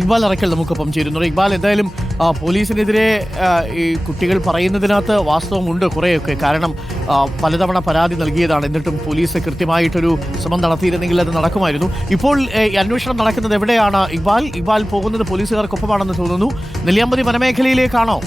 ഇക്ബാൽ അറക്കൽ നമുക്കൊപ്പം ചേരുന്നുണ്ട് ഇക്ബാൽ എന്തായാലും പോലീസിനെതിരെ ഈ കുട്ടികൾ പറയുന്നതിനകത്ത് വാസ്തവമുണ്ട് കുറേയൊക്കെ. കാരണം പലതവണ പരാതി നൽകിയതാണ്. എന്നിട്ടും പോലീസ് കൃത്യമായിട്ടൊരു ശ്രമം നടത്തിയിരുന്നെങ്കിൽ അത് നടക്കുമായിരുന്നു. ഇപ്പോൾ അന്വേഷണം നടക്കുന്നത് എവിടെയാണ് ഇക്ബാൽ? ഇക്ബാൽ പോകുന്നത് പോലീസുകാർക്കൊപ്പമാണെന്ന് തോന്നുന്നു. നെല്ലിയാമ്പതി വനമേഖലയിലേക്കാണോ?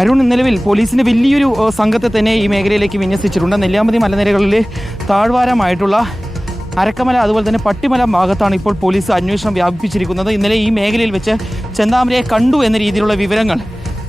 അരുൺ നിലവിൽ പോലീസിന്റെ വലിയൊരു സംഘത്തെ തന്നെ ഈ മേഖലയിലേക്ക് വിന്യസിച്ചിട്ടുണ്ട്. നെല്ലിയാമ്പതി മലനിരകളിലെ താഴ്വാരമായിട്ടുള്ള അരക്കമല അതുപോലെ തന്നെ പട്ടിമല ഭാഗത്താണ് ഇപ്പോൾ പോലീസ് അന്വേഷണം വ്യാപിപ്പിച്ചിരിക്കുന്നത്. ഇന്നലെ ഈ മേഖലയിൽ വെച്ച് ചെന്താമരയെ കണ്ടു എന്ന രീതിയിലുള്ള വിവരങ്ങൾ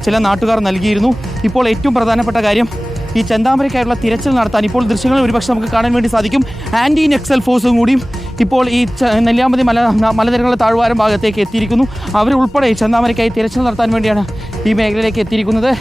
ചില നാട്ടുകാർ നൽകിയിരുന്നു. ഇപ്പോൾ ഏറ്റവും പ്രധാനപ്പെട്ട കാര്യം ഈ ചെന്താമരയ്ക്കായുള്ള തിരച്ചിൽ നടത്താൻ ഇപ്പോൾ ദൃശ്യങ്ങൾ ഒരുപക്ഷെ നമുക്ക് കാണാൻ വേണ്ടി സാധിക്കും. ആന്റി നെക്സൽ ഫോഴ്സും കൂടിയും ഇപ്പോൾ ഈ നെല്ലിയാമ്പതി മല മലനിരകളുടെ താഴ്വാരം ഭാഗത്തേക്ക് എത്തിയിരിക്കുന്നു. അവരുൾപ്പെടെ ചെന്താമരയ്ക്കായി തിരച്ചിൽ നടത്താൻ വേണ്ടിയാണ് ഈ മേഖലയിലേക്ക് എത്തിയിരിക്കുന്നത്.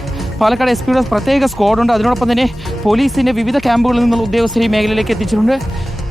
പാലക്കാട് എസ് പിയുടെ പ്രത്യേക സ്ക്വാഡുണ്ട് അതിനോടൊപ്പം തന്നെ പോലീസിന്റെ വിവിധ ക്യാമ്പുകളിൽ നിന്നുള്ള ഉദ്യോഗസ്ഥരെ ഈ മേഖലയിലേക്ക് എത്തിച്ചിട്ടുണ്ട്.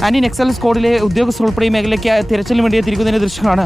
ആന്റി നെക്സൽ സ്ക്വാഡിലെ ഉദ്യോഗസ്ഥർ ഉൾപ്പെടെ ഈ മേഖലയ്ക്ക് തിരച്ചിലിന് വേണ്ടി എത്തിയിരിക്കുന്നതിന്റെ ദൃശ്യമാണ്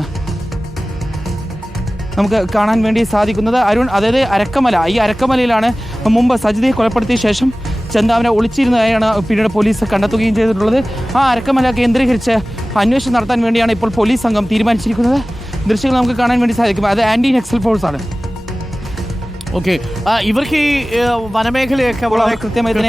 നമുക്ക് കാണാൻ വേണ്ടി സാധിക്കുന്നത്. അരുൺ അതായത് അരക്കമല. ഈ അരക്കമലയിലാണ് മുമ്പ് സജിതയെ കൊലപ്പെടുത്തിയ ശേഷം ചെന്താമര ഒളിച്ചിരുന്നതായാണ് പിന്നീട് പോലീസ് കണ്ടെത്തുകയും ചെയ്തിട്ടുള്ളത്. ആ അരക്കമല കേന്ദ്രീകരിച്ച് അന്വേഷണം നടത്താൻ വേണ്ടിയാണ് ഇപ്പോൾ പോലീസ് സംഘം തീരുമാനിച്ചിരിക്കുന്നത്. ദൃശ്യങ്ങൾ നമുക്ക് കാണാൻ വേണ്ടി സാധിക്കും. അത് ആന്റി നെക്സൽ ഫോഴ്സാണ് ഓക്കെ ഇവർക്ക് ഈ വനമേഖലയൊക്കെ വളരെ കൃത്യമായിട്ട്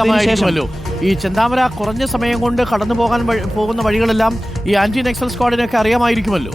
അറിയാമായിരിക്കുമല്ലോ. ഈ ചെന്താമര കുറഞ്ഞ സമയം കൊണ്ട് കടന്നു പോകാൻ പോകുന്ന വഴികളെല്ലാം ഈ ആന്റി നെക്സൽ സ്ക്വാഡിനൊക്കെ അറിയാമായിരിക്കുമല്ലോ.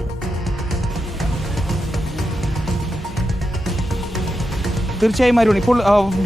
തീർച്ചയായും അരുൺ. ഇപ്പോൾ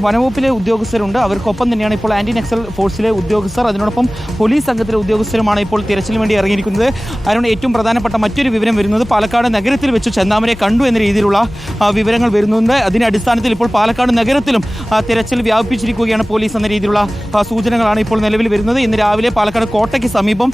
വനവകുപ്പിലെ ഉദ്യോഗസ്ഥരുണ്ട്. അവർക്കൊപ്പം തന്നെയാണ് ഇപ്പോൾ ആന്റി നക്സൽ ഫോഴ്സിലെ ഉദ്യോഗസ്ഥർ. അതിനോടൊപ്പം പോലീസ് സംഘത്തിലെ ഉദ്യോഗസ്ഥരുമാണ് ഇപ്പോൾ തിരച്ചിലിന് വേണ്ടി ഇറങ്ങിയിരിക്കുന്നത്. അരുൺ ഏറ്റവും പ്രധാനപ്പെട്ട മറ്റൊരു വിവരം വരുന്നത് പാലക്കാട് നഗരത്തിൽ വെച്ച് ചെന്നാമരെ കണ്ടു എന്ന രീതിയിലുള്ള വിവരങ്ങൾ വരുന്നുണ്ട്. അതിന്റെ അടിസ്ഥാനത്തിൽ ഇപ്പോൾ പാലക്കാട് നഗരത്തിലും തിരച്ചിൽ വ്യാപിപ്പിച്ചിരിക്കുകയാണ് പോലീസ് എന്ന രീതിയിലുള്ള സൂചനകളാണ് ഇപ്പോൾ നിലവിൽ വരുന്നത്. ഇന്ന് രാവിലെ പാലക്കാട് കോട്ടയ്ക്ക് സമീപം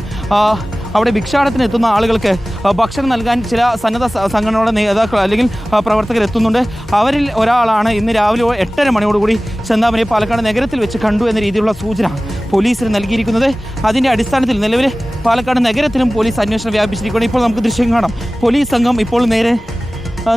അവിടെ ഭിക്ഷാടത്തിന് എത്തുന്ന ആളുകൾക്ക് ഭക്ഷണം നൽകാൻ ചില സന്നദ്ധ സംഘടനകളുടെ നേതാക്കൾ അല്ലെങ്കിൽ പ്രവർത്തകർ എത്തുന്നുണ്ട്. അവരിൽ ഒരാളാണ് ഇന്ന് രാവിലെ എട്ടര മണിയോടുകൂടി ചെന്താമരയെ പാലക്കാട് നഗരത്തിൽ വെച്ച് കണ്ടു എന്ന രീതിയിലുള്ള സൂചന പോലീസിന് നൽകിയിരിക്കുന്നത്. അതിന്റെ അടിസ്ഥാനത്തിൽ നിലവിൽ പാലക്കാട് നഗരത്തിലും പോലീസ് അന്വേഷണം വ്യാപിച്ചിരിക്കുകയാണ്. ഇപ്പോൾ നമുക്ക് ദൃശ്യം കാണാം. പോലീസ് സംഘം ഇപ്പോൾ നേരെ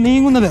നീങ്ങുന്നത്.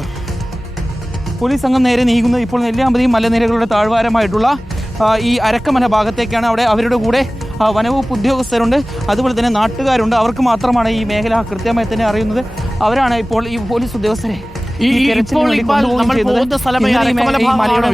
പോലീസ് സംഘം നേരെ നീങ്ങുന്നത് ഇപ്പോൾ നെല്ലിയാമ്പതി മലനിരകളുടെ താഴ്വാരമായിട്ടുള്ള ഈ അരക്കമന ഭാഗത്തേക്കാണ്. അവിടെ അവരുടെ കൂടെ വനവകുപ്പ് ഉദ്യോഗസ്ഥരുണ്ട്. അതുപോലെ തന്നെ നാട്ടുകാരുണ്ട്. അവർക്ക് മാത്രമാണ് ഈ മേഖല കൃത്യമായി തന്നെ അറിയുന്നത്. അവരാണ് ഇപ്പോൾ ഈ പോലീസ് ഉദ്യോഗസ്ഥരെ ഈ-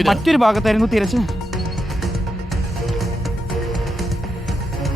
മറ്റൊരു ഭാഗത്തായിരുന്നു ഇപ്പോൾ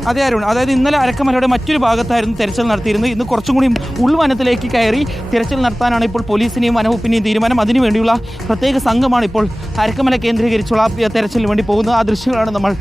അതെ അരുൺ അതായത് ഇന്നലെ അരക്കമലയുടെ മറ്റൊരു ഭാഗത്തായിരുന്നു തെരച്ചിൽ നടത്തിയിരുന്നത്. ഇന്ന് കുറച്ചും കൂടി ഉൾവനത്തിലേക്ക് കയറി തിരച്ചിൽ നടത്താനാണ് ഇപ്പോൾ പോലീസിനെയും വനവകുപ്പിനെയും തീരുമാനം. അതിനുവേണ്ടിയുള്ള പ്രത്യേക സംഘമാണ് ഇപ്പോൾ അരക്കമല കേന്ദ്രീകരിച്ചുള്ള തെരച്ചിലിന് വേണ്ടി പോകുന്നത്. ആ ദൃശ്യങ്ങളാണ് നമ്മൾ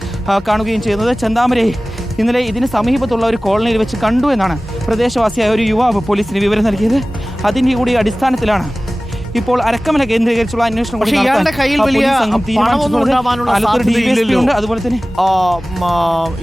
കാണുകയും ചെയ്യുന്നത്. ചെന്താമരയെ ഇന്നലെ ഇതിന് സമീപത്തുള്ള ഒരു കോളനിയിൽ വെച്ച് കണ്ടു എന്നാണ് പ്രദേശവാസിയായ ഒരു യുവാവ് പോലീസിന് വിവരം നൽകിയത്. അതിന്റെ കൂടി അടിസ്ഥാനത്തിലാണ് ഇപ്പോൾ അരക്കമല കേന്ദ്രീകരിച്ചുള്ള അന്വേഷണം കൂടി നടത്താൻ വലിയ സംഘം ഉണ്ട്. അതുപോലെ തന്നെ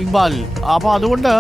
ഇക്ബാൽ. അപ്പൊ അതുകൊണ്ട്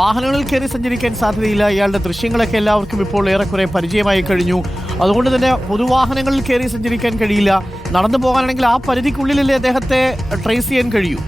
വാഹനങ്ങളിൽ കയറി സഞ്ചരിക്കാൻ സാധ്യതയില്ല. ഇയാളുടെ ദൃശ്യങ്ങളൊക്കെ എല്ലാവർക്കും ഇപ്പോൾ ഏറെക്കുറെ പരിചയമായി കഴിഞ്ഞു. അതുകൊണ്ട് തന്നെ പൊതുവാഹനങ്ങളിൽ കയറി സഞ്ചരിക്കാൻ കഴിയില്ല. നടന്നു പോകാനാണെങ്കിൽ ആ പരിധിക്കുള്ളിലല്ലേ അദ്ദേഹത്തെ ട്രേസ് ചെയ്യാൻ കഴിയൂ.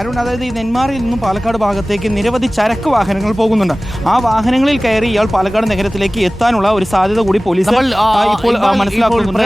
അരുൺ അതായത് ഈ നെന്മാറിൽ നിന്നും പാലക്കാട് ഭാഗത്തേക്ക് നിരവധി ചരക്ക് വാഹനങ്ങൾ പോകുന്നുണ്ട്. ആ വാഹനങ്ങളിൽ കയറി ഇയാൾ പാലക്കാട് നഗരത്തിലേക്ക് എത്താനുള്ള ഒരു സാധ്യത കൂടി പോലീസ് ഇപ്പോൾ മനസ്സിലാക്കുന്നുണ്ട്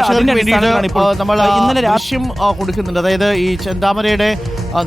ഇന്നലെ ദൃശ്യം കൊടുക്കുന്നുണ്ട്. അതായത് ഈ ചെന്താമരയുടെ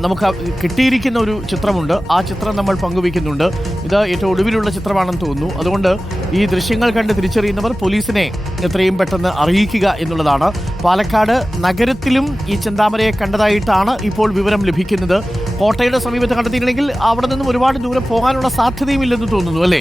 നമുക്ക് കിട്ടിയിരിക്കുന്ന ഒരു ചിത്രമുണ്ട്. ആ ചിത്രം നമ്മൾ പങ്കുവയ്ക്കുന്നുണ്ട്. ഇത് ഏറ്റവും ഒടുവിലുള്ള ചിത്രമാണെന്ന് തോന്നുന്നു. അതുകൊണ്ട് ഈ ദൃശ്യങ്ങൾ കണ്ട് തിരിച്ചറിയുന്നവർ പോലീസിനെ എത്രയും പെട്ടെന്ന് അറിയിക്കുക എന്നുള്ളതാണ്. പാലക്കാട് നഗരത്തിലും ഈ ചെന്താമരയെ കണ്ടതായിട്ടാണ് ഇപ്പോൾ വിവരം ലഭിക്കുന്നത്. കോട്ടയുടെ സമീപത്ത് കണ്ടെത്തിയിട്ടുണ്ടെങ്കിൽ അവിടെ നിന്നും ഒരുപാട് ദൂരം പോകാനുള്ള സാധ്യതയും ഇല്ലെന്ന് തോന്നുന്നു അല്ലേ?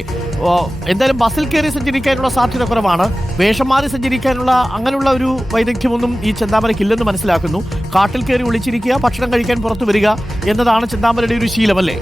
എന്തായാലും ബസ്സിൽ കയറി സഞ്ചരിക്കാനുള്ള സാധ്യത കുറവാണ്. വേഷം മാറി സഞ്ചരിക്കാനുള്ള അങ്ങനെയുള്ള ഒരു വൈദഗ്ധ്യമൊന്നും ഈ ചെന്താമരയ്ക്ക് ഇല്ലെന്ന് മനസ്സിലാക്കുന്നു. കാട്ടിൽ കയറി ഒളിച്ചിരിക്കുക ഭക്ഷണം കഴിക്കാൻ പുറത്തു വരിക എന്നതാണ് ചെന്താമരയുടെ ഒരു ശീലമല്ലേ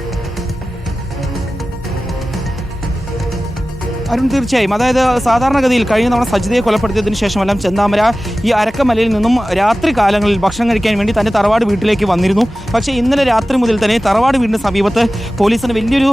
അരുൺ തീർച്ചയായും. അതായത് സാധാരണഗതിയിൽ കഴിഞ്ഞ തവണ സജിതയെ കൊലപ്പെടുത്തിയതിനു ശേഷമെല്ലാം ചെന്താമര ഈ അരക്കമലയിൽ നിന്നും രാത്രി കാലങ്ങളിൽ ഭക്ഷണം കഴിക്കാൻ വേണ്ടി തന്റെ തറവാട് വീട്ടിലേക്ക് വന്നിരുന്നു. പക്ഷേ ഇന്നലെ രാത്രി മുതൽ തന്നെ തറവാട് വീടിന് സമീപത്ത് പോലീസിന് വലിയൊരു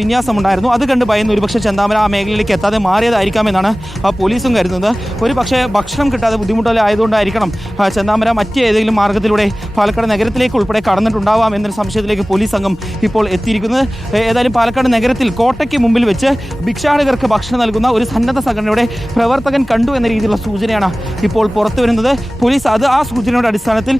വിന്യാസമുണ്ടായിരുന്നു. അത് കണ്ട് ഭയന്ന് ഒരുപക്ഷെ ചെന്താമര ആ മേഖലയിലേക്ക് എത്താതെ മാറിയതായിരിക്കാമെന്നാണ് പോലീസും കരുതുന്നത്. ഒരു പക്ഷേ ഭക്ഷണം കിട്ടാതെ മറ്റ് ചെന്താമര മറ്റേതെങ്കിലും മാർഗത്തിലൂടെ പാലക്കാട് നഗരത്തിലേക്ക് ഉൾപ്പെടെ കടന്നിട്ടുണ്ടാവാം എന്നൊരു സംശയത്തിലേക്ക് പോലീസ് സംഘം ഇപ്പോൾ എത്തിയിരിക്കുന്നത്. ഏതായാലും പാലക്കാട് നഗരത്തിൽ കോട്ടയ്ക്ക് മുമ്പിൽ വെച്ച് ഭിക്ഷാടകർക്ക് ഭക്ഷണം നൽകുന്ന ഒരു സന്നദ്ധ സംഘടനയുടെ പ്രവർത്തകൻ കണ്ടു എന്ന രീതിയിലുള്ള സൂചനയാണ് ഇപ്പോൾ പുറത്തു വരുന്നത്. പോലീസ് അത് ആ സൂചനയുടെ അടിസ്ഥാനത്തിൽ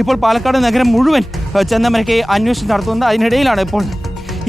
ഇപ്പോൾ പാലക്കാട് നഗരം മുഴുവൻ ചെന്നമരയ്ക്ക് അന്വേഷണം നടത്തുന്നത്. അതിനിടയിലാണ് ഇപ്പോൾ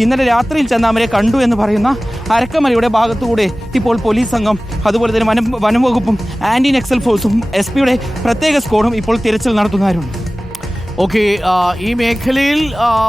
ഇന്നലെ രാത്രിയിൽ ചെന്നാമരെ കണ്ടു എന്ന് പറയുന്ന അരക്കമലയുടെ ഭാഗത്തുകൂടെ ഇപ്പോൾ പോലീസ് സംഘം അതുപോലെ തന്നെ വനം വകുപ്പും ആന്റി നക്സൽ ഫോഴ്സും എസ് പിയുടെ പ്രത്യേക സ്ക്വാഡും ഇപ്പോൾ തിരച്ചിൽ നടത്തുന്നവരുണ്ട്. ഓക്കെ ഈ മേഖലയിൽ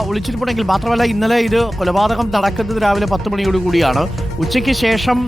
ഒളിച്ചിരിപ്പുണ്ടെങ്കിൽ മാത്രമല്ല ഇന്നലെ ഇത് കൊലപാതകം നടക്കുന്നത് രാവിലെ പത്ത് മണിയോട് കൂടിയാണ്. ഉച്ചയ്ക്ക് ശേഷം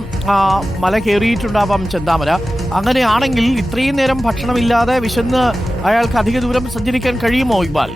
മല കയറിയിട്ടുണ്ടാവാം ചെന്താമല. അങ്ങനെയാണെങ്കിൽ ഇത്രയും നേരം ഭക്ഷണമില്ലാതെ വിശന്ന് അയാൾക്ക് അധിക ദൂരം സഞ്ചരിക്കാൻ കഴിയുമോ ഇക്ബാൽ?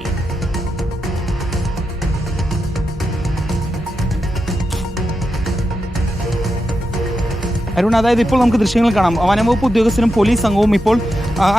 അരുൺ അതായത് ഇപ്പോൾ നമുക്ക് ദൃശ്യങ്ങൾ കാണാം. വനംവകുപ്പ് ഉദ്യോഗസ്ഥരും പോലീസ് സംഘവും ഇപ്പോൾ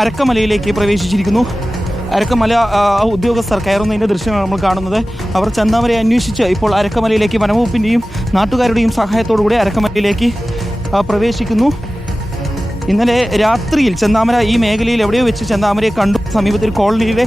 അരക്കമലയിലേക്ക് പ്രവേശിച്ചിരിക്കുന്നു. അരക്കമല ഉദ്യോഗസ്ഥർ കയറുന്നതിന്റെ ദൃശ്യമാണ് നമ്മൾ കാണുന്നത്. അവർ ചന്ദാമരയെ അന്വേഷിച്ച് ഇപ്പോൾ അരക്കമലയിലേക്ക് വനംവകുപ്പിന്റെയും നാട്ടുകാരുടെയും സഹായത്തോടുകൂടി അരക്കമലയിലേക്ക് പ്രവേശിക്കുന്നു. ഇന്നലെ രാത്രിയിൽ ചെന്താമര ഈ മേഖലയിൽ എവിടെയോ വെച്ച് ചെന്താമരയെ കണ്ടു. സമീപത്തിൽ കോളനിയുടെ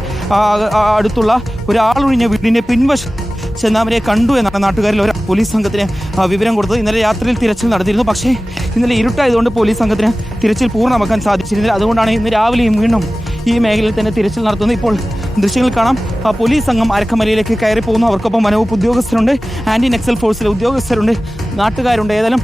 അടുത്തുള്ള ഒരാളൊഴിഞ്ഞ വീടിന്റെ പിൻവശം ചെന്താമരയെ കണ്ടു എന്നാണ് നാട്ടുകാരിൽ ഒരു പോലീസ് സംഘത്തിന് വിവരം കൊടുത്തത്. ഇന്നലെ രാത്രിയിൽ തിരച്ചിൽ നടത്തിയിരുന്നു പക്ഷേ ഇന്നലെ ഇരുട്ടായതുകൊണ്ട് പോലീസ് സംഘത്തിന് തിരച്ചിൽ പൂർണമാക്കാൻ സാധിച്ചിരുന്നില്ല. അതുകൊണ്ടാണ് ഇന്ന് രാവിലെയും വീണ്ടും ഈ മേഖലയിൽ തന്നെ തിരച്ചിൽ നടത്തുന്നത് ഇപ്പോൾ ദൃശ്യങ്ങൾ കാണാം. ആ, പോലീസ് സംഘം അരക്കമലയിലേക്ക് കയറി പോകുന്നു. അവർക്കൊപ്പം വനവകുപ്പ് ഉദ്യോഗസ്ഥരുണ്ട്. ആന്റി നക്സൽ ഫോഴ്സിലെ ഉദ്യോഗസ്ഥരുണ്ട്. നാട്ടുകാരുണ്ട്. ഏതായാലും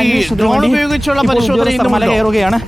അന്വേഷണത്തിന് വേണ്ടി ഉദ്യോഗസ്ഥർ മല കയറുകയാണ്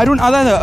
അരുൺ അതായത്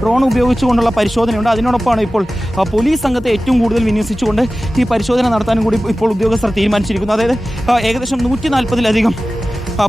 ഡ്രോൺ ഉപയോഗിച്ചുകൊണ്ടുള്ള പരിശോധനയുണ്ട്. അതിനോടൊപ്പമാണ് ഇപ്പോൾ പോലീസ് സംഘത്തെ ഏറ്റവും കൂടുതൽ വിന്യസിച്ചുകൊണ്ട് ഈ പരിശോധന നടത്താനും കൂടി ഇപ്പോൾ ഉദ്യോഗസ്ഥർ തീരുമാനിച്ചിരിക്കുന്നു. അതായത് ഏകദേശം നൂറ്റി നാൽപ്പതിലധികം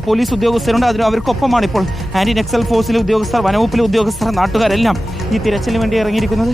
പോലീസ് ഉദ്യോഗസ്ഥരുണ്ട്. അതിന് അവർക്കൊപ്പമാണ് ഇപ്പോൾ ആന്റി നക്സൽ ഫോഴ്സിലെ ഉദ്യോഗസ്ഥർ വനവകുപ്പിലെ ഉദ്യോഗസ്ഥർ നാട്ടുകാരെല്ലാം ഈ തിരച്ചിലിന് വേണ്ടി ഇറങ്ങിയിരിക്കുന്നത്.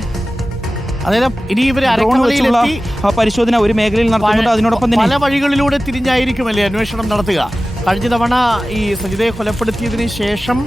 ഇനി ഇവർ പരിശോധന ഒരു മേഖലയിൽ നടത്തുന്നുണ്ട്. അതിനോടൊപ്പം തന്നെ പല വഴികളിലൂടെ തിരിഞ്ഞായിരിക്കുമല്ലേ അന്വേഷണം നടത്തുക? കഴിഞ്ഞ തവണ ഈ സജിതയെ കൊലപ്പെടുത്തിയതിന് ശേഷം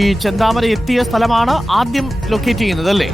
ഈ ചെന്താമര എത്തിയ സ്ഥലമാണ് ആദ്യം ലൊക്കേറ്റ് ചെയ്യുന്നത് അല്ലേ?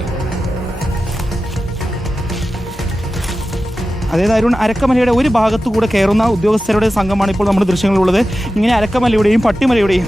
അതായത് അരുൺ അരക്കമലയുടെ ഒരു ഭാഗത്തു കൂടെ കയറുന്ന ഉദ്യോഗസ്ഥരുടെ സംഘമാണ് ഇപ്പോൾ നമ്മുടെ ദൃശ്യങ്ങളിലുള്ളത്. ഇങ്ങനെ അരക്കമലയുടെയും പട്ടിമലയുടെയും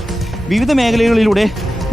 വിവിധ മേഖലകളിലൂടെ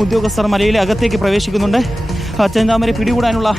ഉദ്യോഗസ്ഥർ മലയിലെ അകത്തേക്ക് പ്രവേശിക്കുന്നുണ്ട്. ചെന്താമരെ പിടികൂടാനുള്ള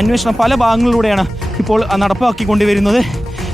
അന്വേഷണം പല ഭാഗങ്ങളിലൂടെയാണ് ഇപ്പോൾ നടപ്പാക്കി നടപ്പാക്കിക്കൊണ്ടുവരുന്നത്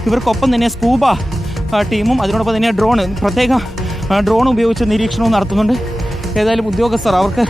ഇവർക്കൊപ്പം തന്നെ സ്കൂബ ടീമും അതിനോടൊപ്പം തന്നെ ഡ്രോൺ പ്രത്യേക ഡ്രോൺ ഉപയോഗിച്ച് നിരീക്ഷണവും നടത്തുന്നുണ്ട്. ഏതായാലും ഉദ്യോഗസ്ഥർ അവർക്ക്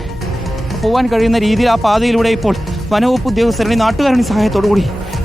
പോകാൻ കഴിയുന്ന രീതിയിൽ ആ പാതയിലൂടെ ഇപ്പോൾ വനവകുപ്പ് ഉദ്യോഗസ്ഥരുടെ നാട്ടുകാരുടെ സഹായത്തോടു കൂടി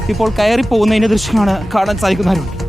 ഇപ്പോൾ കയറി പോകുന്നതിന്റെ ദൃശ്യമാണ് കാണാൻ സാധിക്കുന്നവരുണ്ട്